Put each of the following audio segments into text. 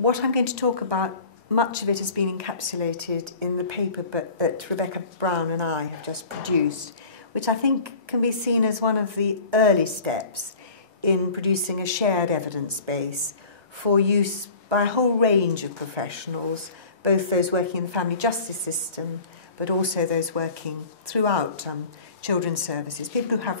what I'm going to talk about, much of it has been encapsulated in the paper that Rebecca Brown and I have just produced, which I think can be seen as one of the early steps in producing a shared evidence base for use by a whole range of professionals, both those working in the family justice system, but also those working throughout um, children's services, people who have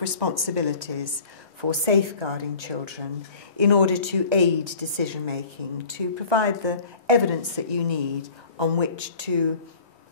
responsibilities for safeguarding children in order to aid decision making, to provide the evidence that you need on which to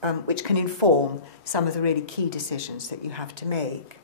um, which can inform some of the really key decisions that you have to make.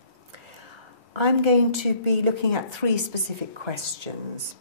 I'm going to be looking at three specific questions.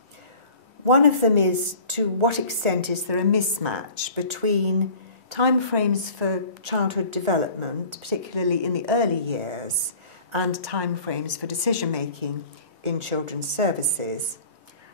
One of them is to what extent is there a mismatch between timeframes for childhood development, particularly in the early years, and timeframes for decision making in children's services.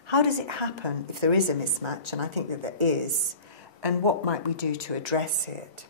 How does it happen if there is a mismatch? And I think that there is. And what might we do to address it?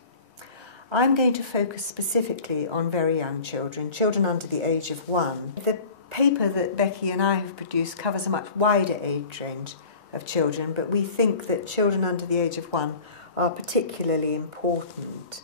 I'm going to focus specifically on very young children, children under the age of one. The paper that Becky and I have produced covers a much wider age range of children, but we think that children under the age of one are particularly important,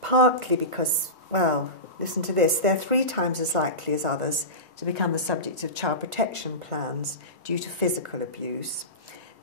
partly because, well, listen to this, they're three times as likely as others to become the subject of child protection plans due to physical abuse.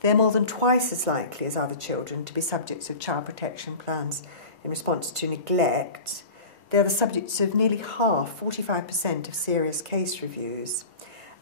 They're more than twice as likely as other children to be subjects of child protection plans in response to neglect. They're the subjects of nearly half, 45% of serious case reviews,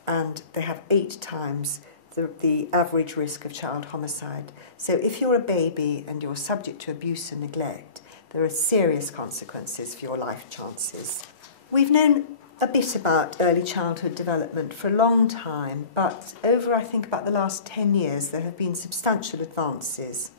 and they have eight times the, the average risk of child homicide. So if you're a baby and you're subject to abuse and neglect, there are serious consequences for your life chances. We've known a bit about early childhood development for a long time, but over, I think, about the last 10 years, there have been substantial advances.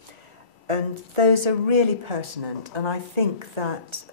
And those are really pertinent, and I think that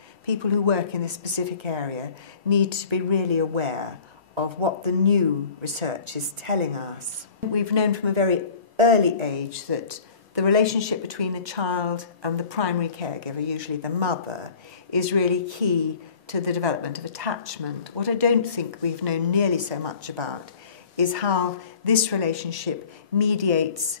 people who work in this specific area need to be really aware of what the new research is telling us. We've known from a very early age that the relationship between the child and the primary caregiver, usually the mother, is really key to the development of attachment. What I don't think we've known nearly so much about is how this relationship mediates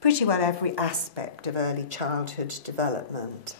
pretty well every aspect of early childhood development.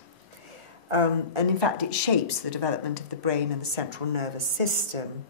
Um, and in fact, it shapes the development of the brain and the central nervous system.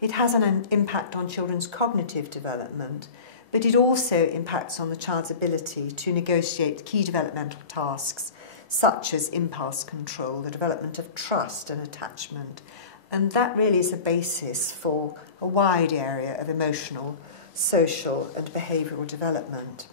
It has an impact on children's cognitive development, but it also impacts on the child's ability to negotiate key developmental tasks such as impulse control, the development of trust and attachment. And that really is a basis for a wide area of emotional, social, and behavioural development.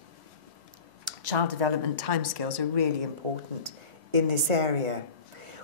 Child development timescales are really important in this area.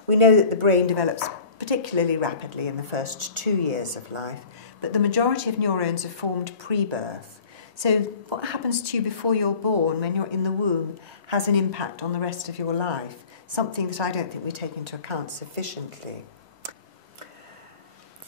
We know that the brain develops particularly rapidly in the first two years of life, but the majority of neurons are formed pre-birth, So, what happens to you before you're born, when you're in the womb, has an impact on the rest of your life, something that I don't think we take into account sufficiently.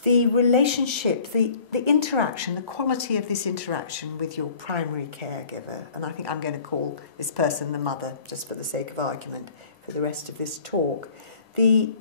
The relationship, the, the interaction, the quality of this interaction with your primary caregiver, and I think I'm going to call this person the mother, just for the sake of argument, for the rest of this talk, the,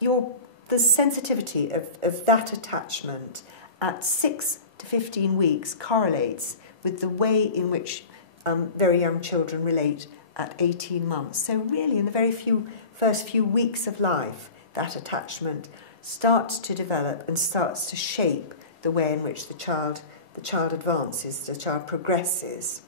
your, the sensitivity of, of that attachment at 6 to 15 weeks correlates with the way in which um, very young children relate at 18 months. So, really, in the very few first few weeks of life, that attachment starts to develop and starts to shape the way in which the child, the child advances, the child progresses.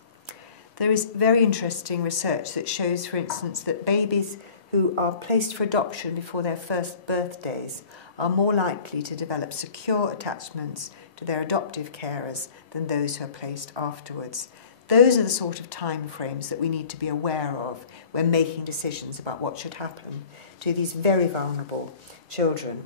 There is very interesting research that shows, for instance, that babies who are placed for adoption before their first birthdays are more likely to develop secure attachments to their adoptive carers than those who are placed afterwards. Those are the sort of time frames that we need to be aware of when making decisions about what should happen to these very vulnerable children.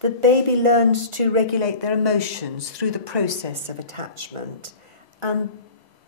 The baby learns to regulate their emotions through the process of attachment and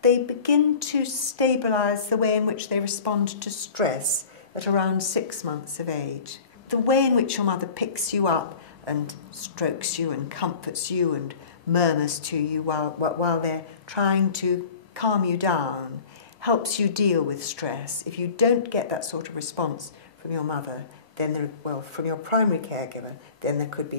they begin to stabilise the way in which they respond to stress at around six months of age. The way in which your mother picks you up and strokes you and comforts you and murmurs to you while, while they're trying to calm you down, helps you deal with stress. If you don't get that sort of response from your mother, then there, well, from your primary caregiver, then there could be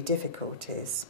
difficulties.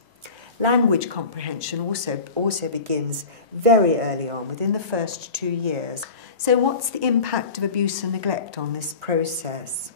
Language comprehension also, also begins very early on, within the first two years. So, what's the impact of abuse and neglect on this process?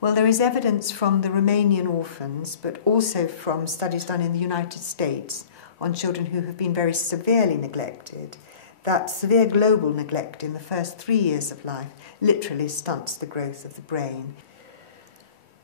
Well, there is evidence from the Romanian orphans, but also from studies done in the United States on children who have been very severely neglected, that severe global neglect in the first three years of life literally stunts the growth of the brain.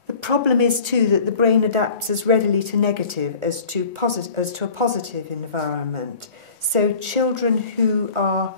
The problem is too that the brain adapts as readily to negative as to, posit- as to a positive environment. So children who are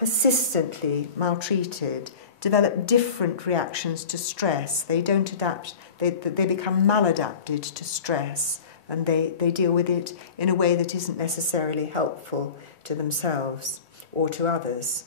persistently maltreated develop different reactions to stress. They don't adapt, they, they become maladapted to stress and they, they deal with it in a way that isn't necessarily helpful to themselves or to others.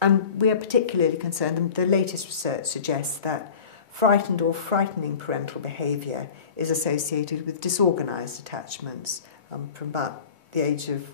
And we are particularly concerned, the latest research suggests that frightened or frightening parental behaviour is associated with disorganised attachments um, from about the age of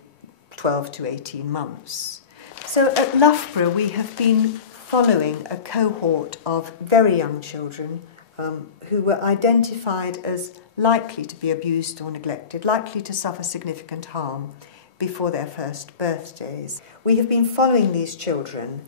12 to 18 months. So at Loughborough, we have been following a cohort of very young children um, who were identified as likely to be abused or neglected, likely to suffer significant harm before their first birthdays. We have been following these children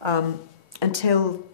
um, until,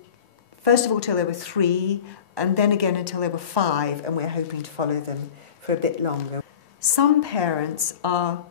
first of all, till they were three, and then again until they were five, and we're hoping to follow them for a bit longer. Some parents are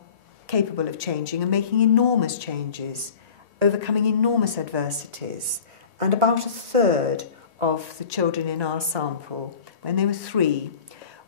capable of changing and making enormous changes, overcoming enormous adversities, and about a third of the children in our sample, when they were three,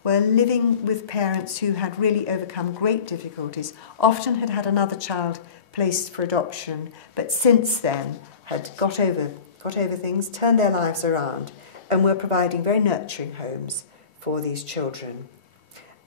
were living with parents who had really overcome great difficulties, often had had another child placed for adoption, but since then had got over, got over things, turned their lives around, and were providing very nurturing homes for these children.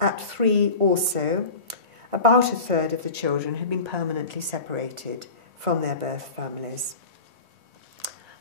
At three, also, about a third of the children had been permanently separated from their birth families.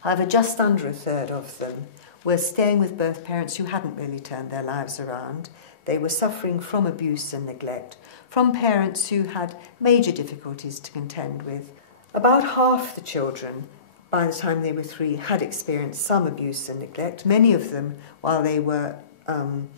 However, just under a third of them were staying with birth parents who hadn't really turned their lives around. They were suffering from abuse and neglect, from parents who had major difficulties to contend with. About half the children, by the time they were three, had experienced some abuse and neglect, many of them while they were um,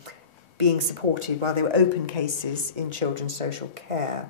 being supported, while they were open cases in children's social care.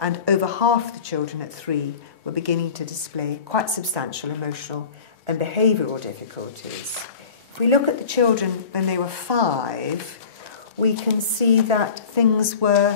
And over half the children at three were beginning to display quite substantial emotional and behavioural difficulties. If we look at the children when they were five, we can see that things were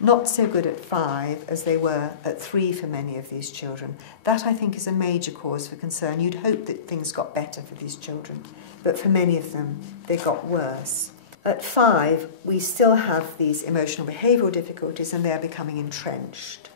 not so good at five as they were at three for many of these children. That, I think, is a major cause for concern. You'd hope that things got better for these children, but for many of them, they got worse. At five, we still have these emotional behavioural difficulties and they are becoming entrenched.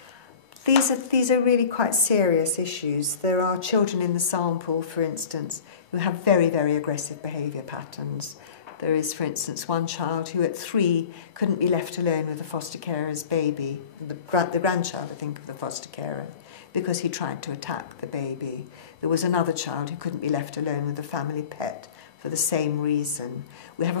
These are, these are really quite serious issues. There are children in the sample, for instance, who have very, very aggressive behaviour patterns. There is, for instance, one child who at three couldn't be left alone with a foster carer's baby, the, the grandchild, I think, of the foster carer, because he tried to attack the baby. There was another child who couldn't be left alone with a family pet for the same reason. We have a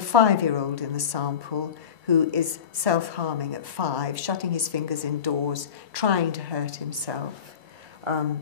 five-year-old in the sample who is self-harming at five, shutting his fingers indoors, trying to hurt himself. Um,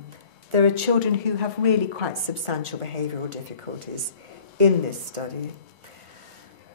there are children who have really quite substantial behavioural difficulties in this study.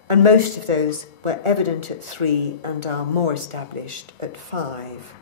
And most of those were evident at three and are more established at five.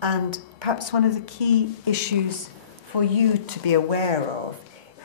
And perhaps one of the key issues for you to be aware of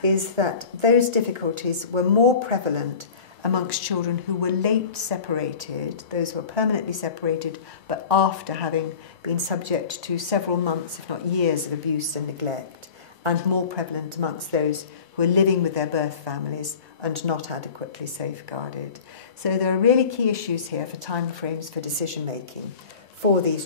is that those difficulties were more prevalent amongst children who were late separated, those who were permanently separated, but after having been subject to several months, if not years, of abuse and neglect, and more prevalent amongst those who were living with their birth families and not adequately safeguarded. So there are really key issues here for timeframes for decision making for these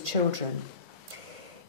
children.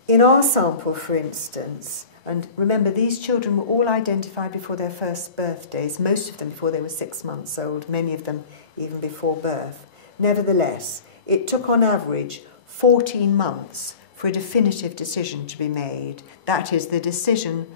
In our sample, for instance, and remember, these children were all identified before their first birthdays, most of them before they were six months old, many of them even before birth. Nevertheless, it took on average 14 months for a definitive decision to be made. That is, the decision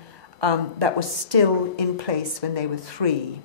um, that was still in place when they were three.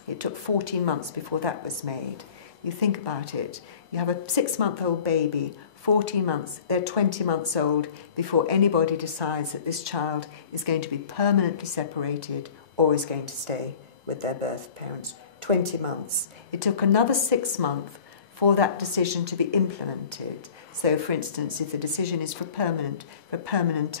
It took 14 months before that was made. You think about it. You have a six month old baby 14 months, they're 20 months old before anybody decides that this child is going to be permanently separated or is going to stay with their birth parents. 20 months. It took another six months for that decision to be implemented. So, for instance, if the decision is for permanent, for permanent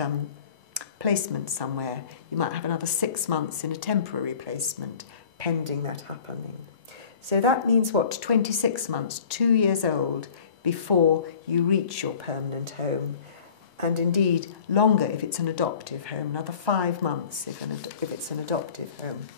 um, placement somewhere. You might have another six months in a temporary placement pending that happening. So that means what? 26 months, two years old, before you reach your permanent home. And indeed, longer if it's an adoptive home, another five months if, an, if it's an adoptive home.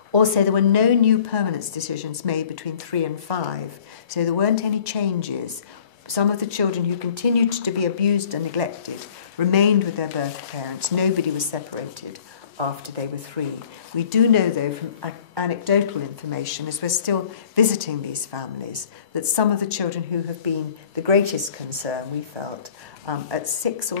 Also, there were no new permanence decisions made between three and five, so there weren't any changes. Some of the children who continued to be abused and neglected remained with their birth parents. Nobody was separated after they were three. We do know, though, from anecdotal information, as we're still visiting these families, that some of the children who have been the greatest concern, we felt, um, at six or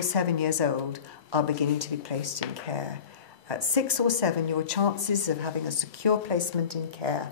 seven years old, are beginning to be placed in care. At six or seven, your chances of having a secure placement in care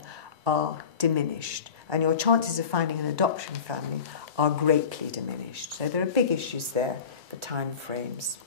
are diminished, and your chances of finding an adoption family are greatly diminished. So there are big issues there for time frames.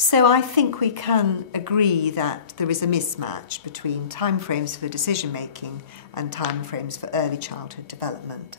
So I think we can agree that there is a mismatch between timeframes for decision making and timeframes for early childhood development.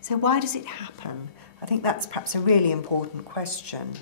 So why does it happen? I think that's perhaps a really important question.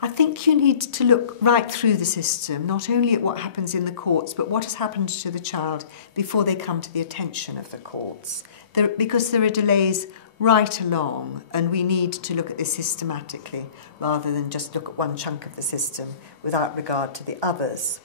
I think you need to look right through the system, not only at what happens in the courts, but what has happened to the child before they come to the attention of the courts. There, because there are delays right along and we need to look at this systematically rather than just look at one chunk of the system without regard to the others.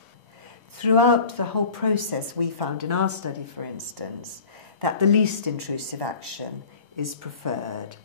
Throughout the whole process we found in our study, for instance, that the least intrusive action is preferred.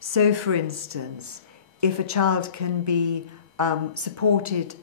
So, for instance, if a child can be um, supported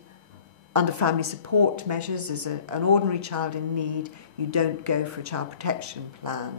under family support measures as a, an ordinary child in need, you don't go for a child protection plan.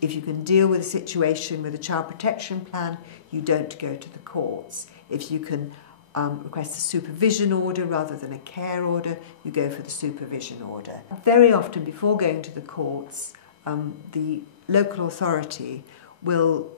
If you can deal with a situation with a child protection plan, you don't go to the courts. If you can um, request a supervision order rather than a care order, you go for the supervision order. Very often, before going to the courts, um, the local authority will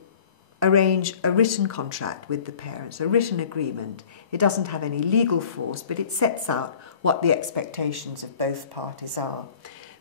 arrange a written contract with the parents, a written agreement. It doesn't have any legal force, but it sets out what the expectations of both parties are.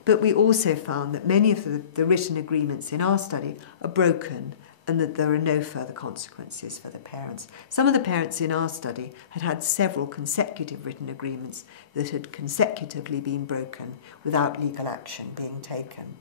But we also found that many of the, the written agreements in our study are broken and that there are no further consequences for the parents. Some of the parents in our study had had several consecutive written agreements that had consecutively been broken without legal action being taken.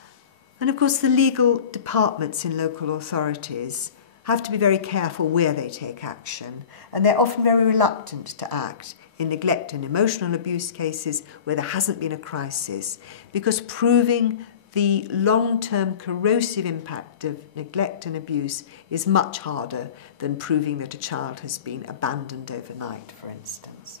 And of course, the legal departments in local authorities have to be very careful where they take action, and they're often very reluctant to act in neglect and emotional abuse cases where there hasn't been a crisis, because proving the long-term corrosive impact of neglect and abuse is much harder than proving that a child has been abandoned overnight, for instance.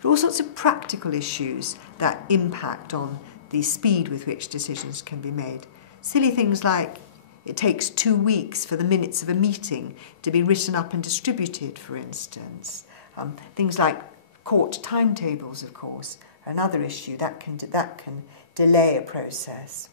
There are all sorts of practical issues that impact on the speed with which decisions can be made. Silly things like it takes two weeks for the minutes of a meeting to be written up and distributed, for instance. Um, things like court timetables, of course, another issue that can, that can delay a process.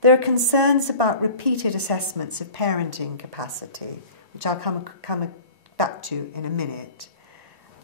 There are concerns about repeated assessments of parenting capacity, which I'll come, come back to in a minute,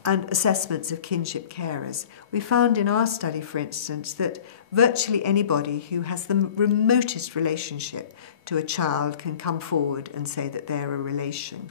and assessments of kinship carers. We found in our study, for instance, that virtually anybody who has the remotest relationship to a child can come forward and say that they're a relation.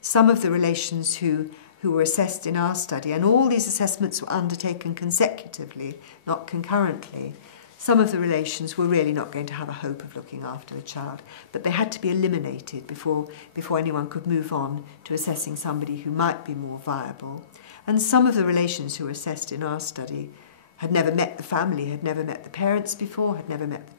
Some of the relations who who were assessed in our study, and all these assessments were undertaken consecutively, not concurrently, some of the relations were really not going to have a hope of looking after the child, but they had to be eliminated before, before anyone could move on to assessing somebody who might be more viable. And some of the relations who were assessed in our study had never met the family, had never met the parents before, had never met the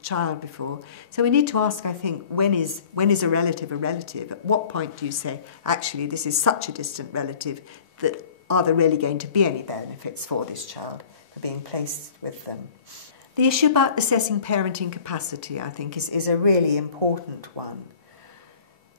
child before. So we need to ask, I think, when is, when is a relative a relative? At what point do you say, actually, this is such a distant relative that are there really going to be any benefits for this child for being placed with them? The issue about assessing parenting capacity, I think, is, is a really important one.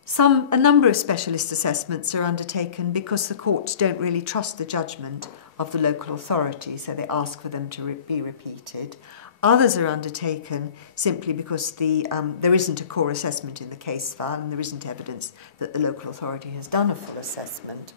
Some, a number of specialist assessments are undertaken because the courts don't really trust the judgment of the local authority, so they ask for them to re be repeated. Others are undertaken simply because the, um, there isn't a core assessment in the case file and there isn't evidence that the local authority has done a full assessment.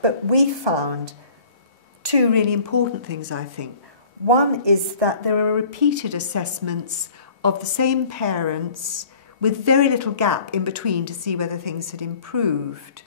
But we found two really important things, I think. One is that there are repeated assessments of the same parents with very little gap in between to see whether things had improved.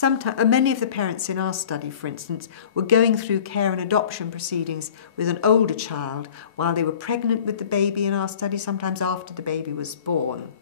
Sometimes, uh, many of the parents in our study, for instance, were going through care and adoption proceedings with an older child while they were pregnant with the baby in our study, sometimes after the baby was born.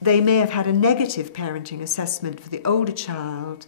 They may have had a negative parenting assessment for the older child,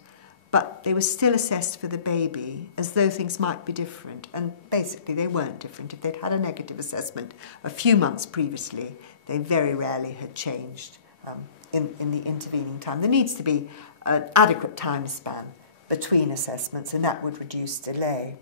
but they were still assessed for the baby as though things might be different. And basically, they weren't different. If they'd had a negative assessment a few months previously, they very rarely had changed um, in, in the intervening time. There needs to be an adequate time span between assessments and that would reduce delay.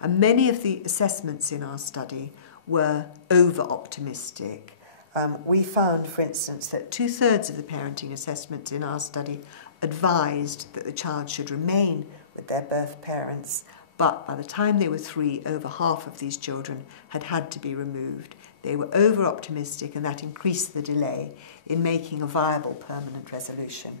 And many of the assessments in our study were over-optimistic. Um, we found, for instance, that two-thirds of the parenting assessments in our study advised that the child should remain with their birth parents, but by the time they were three, over half of these children had had to be removed. They were over optimistic, and that increased the delay in making a viable permanent resolution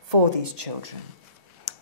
for these children.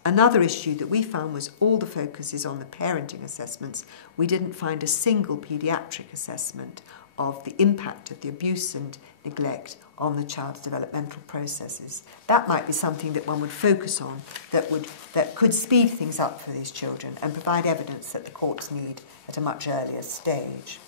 Another issue that we found was all the focus is on the parenting assessments. We didn't find a single paediatric assessment of the impact of the abuse and neglect on the child's developmental processes. That might be something that one would focus on that, would, that could speed things up for these children and provide evidence that the courts need at a much earlier stage.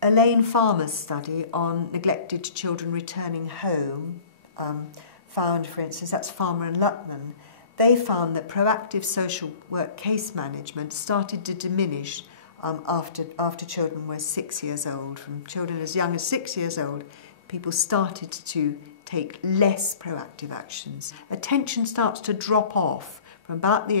Elaine Farmer's study on neglected children returning home um, found, for instance, that's Farmer and Lutman, they found that proactive social work case management started to diminish um, after, after children were six years old. From children as young as six years old, people started to take less proactive actions. Attention starts to drop off from about the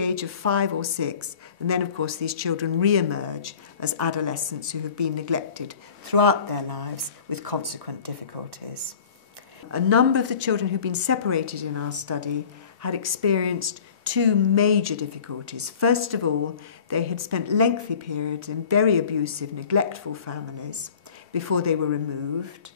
age of five or six, and then, of course, these children re emerge as adolescents who have been neglected throughout their lives with consequent difficulties. A number of the children who've been separated in our study had experienced two major difficulties. First of all, they had spent lengthy periods in very abusive, neglectful families before they were removed.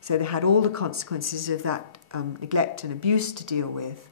So they had all the consequences of that um, neglect and abuse to deal with.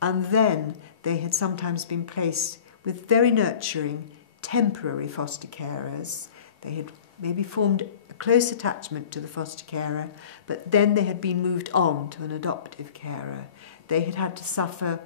And then they had sometimes been placed with very nurturing, temporary foster carers. They had maybe formed a close attachment to the foster carer, but then they had been moved on to an adoptive carer. They had had to suffer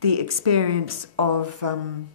the experience of um,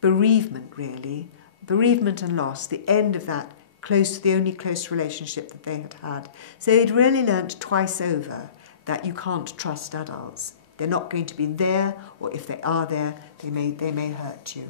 bereavement, really, bereavement and loss, the end of that close, the only close relationship that they had had. So they'd really learnt twice over that you can't trust adults. They're not going to be there, or if they are there, they may, they may hurt you.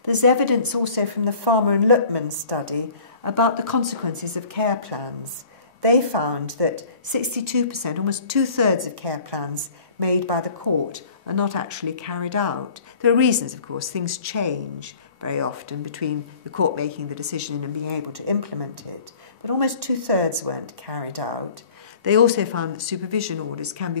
There's evidence also from the Farmer and Lutman study about the consequences of care plans. They found that 62%, almost two thirds of care plans made by the court are not actually carried out. There are reasons, of course, things change very often between the court making the decision and being able to implement it, but almost two thirds weren't carried out. They also found that supervision orders can be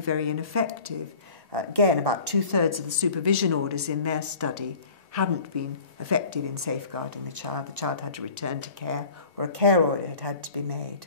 very ineffective. Again, about two thirds of the supervision orders in their study hadn't been effective in safeguarding the child. The child had to return to care, or a care order had had to be made.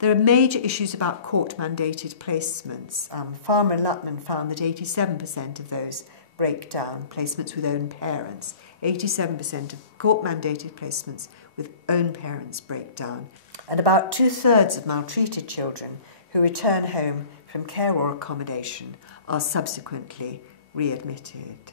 There are major issues about court mandated placements. Um, Farmer Lutman found that 87% of those break down placements with own parents. 87% of court mandated placements with own parents break down. And about two thirds of maltreated children who return home from care or accommodation are subsequently readmitted.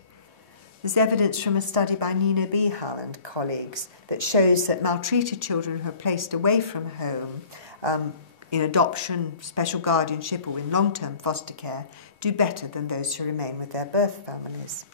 There's evidence from a study by Nina Biehal and colleagues that shows that maltreated children who are placed away from home um, in adoption, special guardianship, or in long term foster care do better than those who remain with their birth families.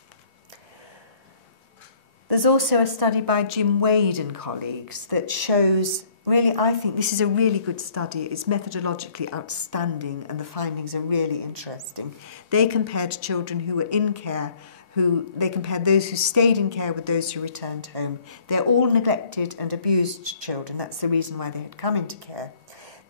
There's also a study by Jim Wade and colleagues that shows really, I think this is a really good study. It's methodologically outstanding and the findings are really interesting. They compared children who were in care who they compared those who stayed in care with those who returned home. They're all neglected and abused children. That's the reason why they had come into care.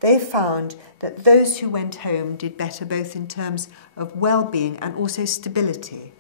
They found that those who went home did better both in terms of well-being and also stability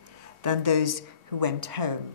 than those who went home.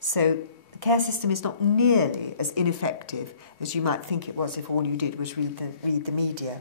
So care system is not nearly as ineffective as you might think it was if all you did was read the, read the media.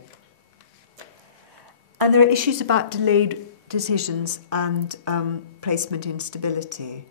And there are issues about delayed decisions and um, placement instability.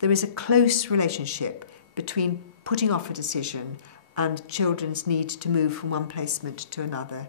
There is a close relationship between putting off a decision and children's need to move from one placement to another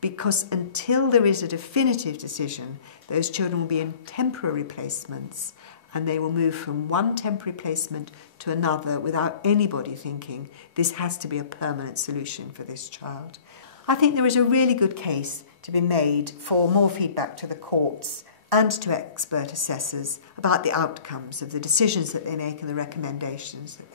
because until there is a definitive decision, those children will be in temporary placements and they will move from one temporary placement to another without anybody thinking this has to be a permanent solution for this child. I think there is a really good case to be made for more feedback to the courts and to expert assessors about the outcomes of the decisions that they make and the recommendations that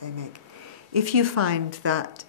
they make. If you find that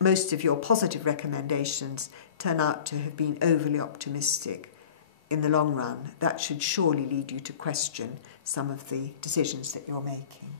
most of your positive recommendations turn out to have been overly optimistic in the long run, that should surely lead you to question some of the decisions that you're making.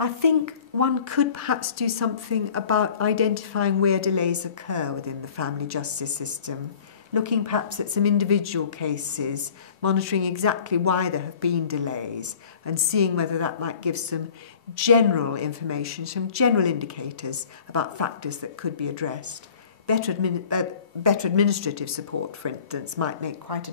I think one could perhaps do something about identifying where delays occur within the family justice system, looking perhaps at some individual cases, monitoring exactly why there have been delays, and seeing whether that might give some general information, some general indicators about factors that could be addressed. Better, admin, uh, better administrative support, for instance, might make quite a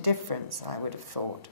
difference, I would have thought.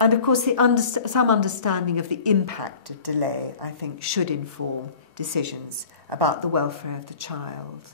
And of course, the under some understanding of the impact of delay, I think, should inform decisions about the welfare of the child.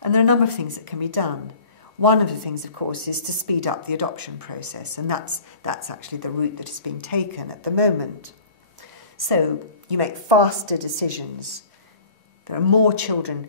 And there are a number of things that can be done. One of the things, of course, is to speed up the adoption process, and that's, that's actually the route that is being taken at the moment. So you make faster decisions. There are more children,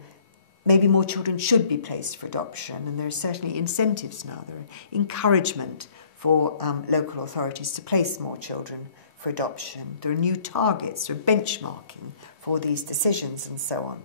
maybe more children should be placed for adoption, and there are certainly incentives now, there are encouragement for um, local authorities to place more children for adoption. There are new targets, there are benchmarking for these decisions, and so on.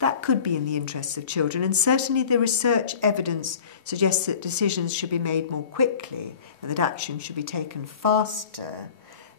That could be in the interests of children, and certainly the research evidence suggests that decisions should be made more quickly and that action should be taken faster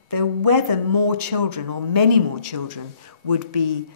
though whether more children or many more children would be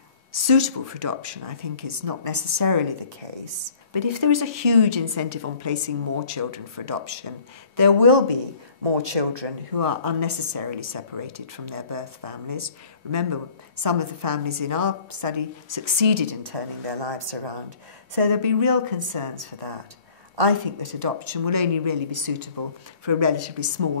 suitable for adoption, I think is not necessarily the case. But if there is a huge incentive on placing more children for adoption, there will be more children who are unnecessarily separated from their birth families. Remember, some of the families in our study succeeded in turning their lives around. So there'll be real concerns for that. I think that adoption will only really be suitable for a relatively small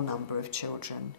number of children.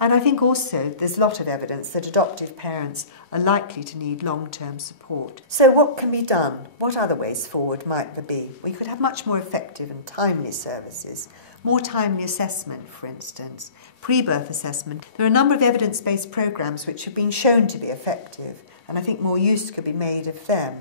And I think also there's a lot of evidence that adoptive parents are likely to need long term support. So, what can be done? What other ways forward might there be? We could have much more effective and timely services, more timely assessment, for instance, pre birth assessment. There are a number of evidence based programmes which have been shown to be effective, and I think more use could be made of them.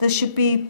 There should be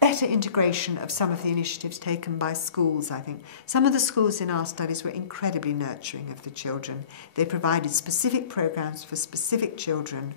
better integration of some of the initiatives taken by schools, I think. Some of the schools in our studies were incredibly nurturing of the children. They provided specific programs for specific children,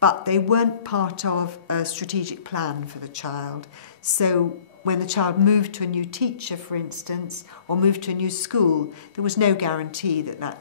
but they weren't part of a strategic plan for the child. So when the child moved to a new teacher, for instance, or moved to a new school, there was no guarantee that that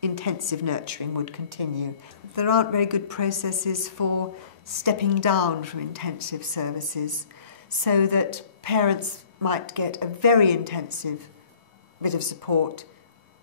intensive nurturing would continue. There aren't very good processes for stepping down from intensive services so that parents might get a very intensive bit of support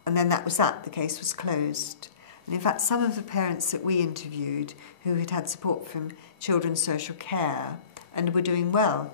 and then that was that, the case was closed. And in fact, some of the parents that we interviewed who had had support from children's social care and were doing well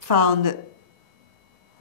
found that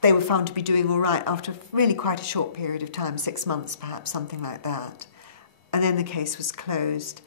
they were found to be doing all right after really quite a short period of time, six months perhaps, something like that. And then the case was closed.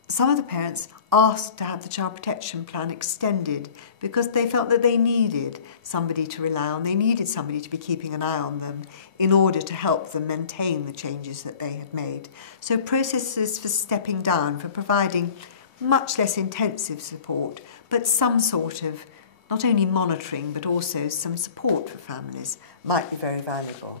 Some of the parents asked to have the child protection plan extended because they felt that they needed somebody to rely on, they needed somebody to be keeping an eye on them in order to help them maintain the changes that they had made. So processes for stepping down, for providing much less intensive support, but some sort of not only monitoring but also some support for families might be very valuable.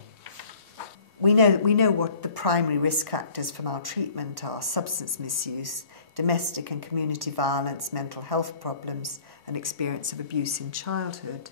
We know, we know what the primary risk factors for maltreatment are substance misuse, domestic and community violence, mental health problems, and experience of abuse in childhood.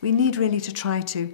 We need really to try to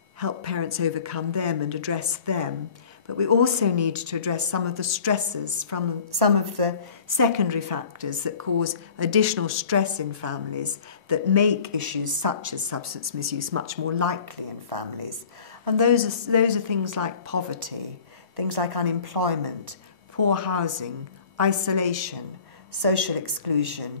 help parents overcome them and address them, but we also need to address some of the stresses from some of the secondary factors that cause additional stress in families that make issues such as substance misuse much more likely in families. And those are, those are things like poverty, things like unemployment, poor housing, isolation, social exclusion,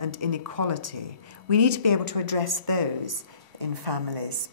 and inequality. We need to be able to address those in families.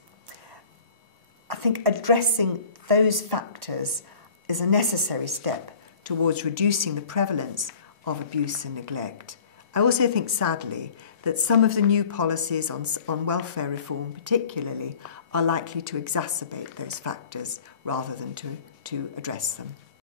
I think addressing those factors is a necessary step towards reducing the prevalence of abuse and neglect. I also think, sadly, that some of the new policies on, on welfare reform, particularly, are likely to exacerbate those factors rather than to, to address them.